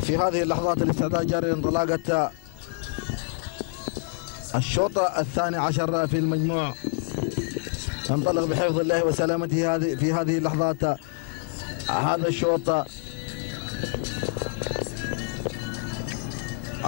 في هذه اللحظات الاستعداد جاري لانطلاقة الشوط الثاني عشر في المجموع. ننطلق بحفظ الله وسلامته هذه في هذه اللحظات. هذا الشوط.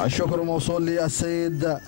الشكر موصول للسيد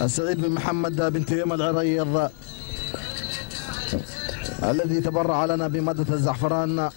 السعيد بن محمد بن تيم العريض الذي تبرع لنا بمادة الزعفران.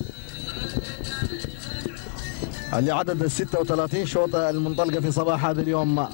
لعدد 36 شوط المنطلقة في صباح هذا اليوم.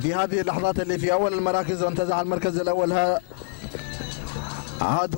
في هذه اللحظات اللي في أول المراكز وانتزع المركز الأول هذا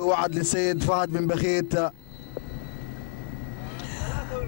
وعد للسيد فهد بن بخيت.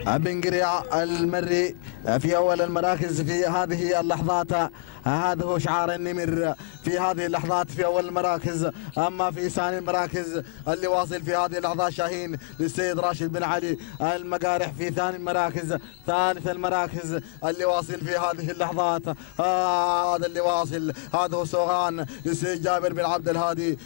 بن قريع المري في أول المراكز في هذه اللحظات. هذا هو شعار النمر في هذه اللحظات في أول المراكز. أما في ثاني المراكز اللي واصل في هذه اللحظات شاهين للسيد راشد بن علي المقارح في ثاني المراكز ثالث المراكز اللي واصل في هذه اللحظات. هذا اللي واصل. هذا هو سوغان للسيد جابر بن عبد الهادي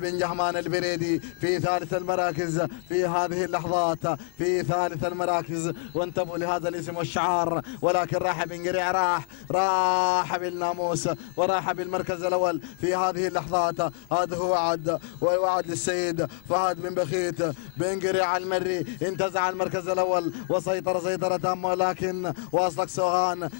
بن جهمان البريدي في ثالث المراكز في هذه اللحظات. في ثالث المراكز وانتبهوا لهذا الاسم والشعار ولكن راح بن قريع راح راح بالناموس وراح بالمركز الأول في هذه اللحظات. هذا هو وعد ووعد للسيد فهد بن بخيت بن قريع المري. انتزع المركز الأول وسيطر سيطرة تامة ولكن واصلك سوغان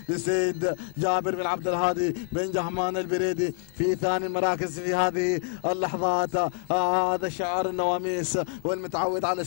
للسيد جابر بن عبد الهادي بن جهمان البريدي في ثاني المراكز في هذه اللحظات. آه هذا شعار النواميس والمتعود على.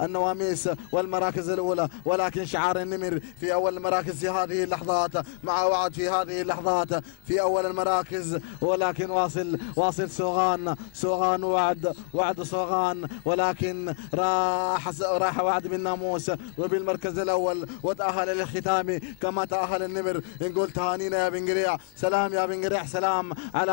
النواميس والمراكز الأولى ولكن شعار النمر في أول المراكز في هذه اللحظات مع وعد في هذه اللحظات. في أول المراكز ولكن واصل واصل سوغان سوغان وعد وعد سوغان ولكن راح راح وعد بالناموس وبالمركز الأول وتأهل للختام كما تأهل النمر. نقول تهانينا يا بن قريع سلام يا بن قريع سلام على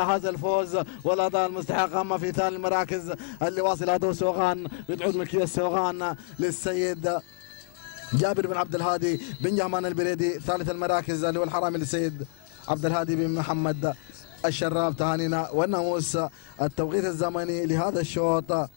هذا الفوز والأداء المستحق. أما في ثاني المراكز اللي واصل هذا سوغان بتعود ملكية سوغان للسيد جابر بن عبد الهادي بن جهمان البريدي ثالث المراكز اللي هو الحرامي للسيد عبد الهادي بن محمد الشراب تهانينا والناموس التوقيت الزمني لهذا الشوط.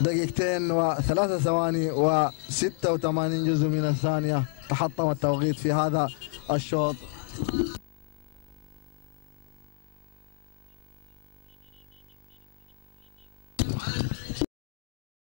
دقيقتين وثلاثة ثواني و86 جزء من الثانية تحطم التوقيت في هذا الشوط.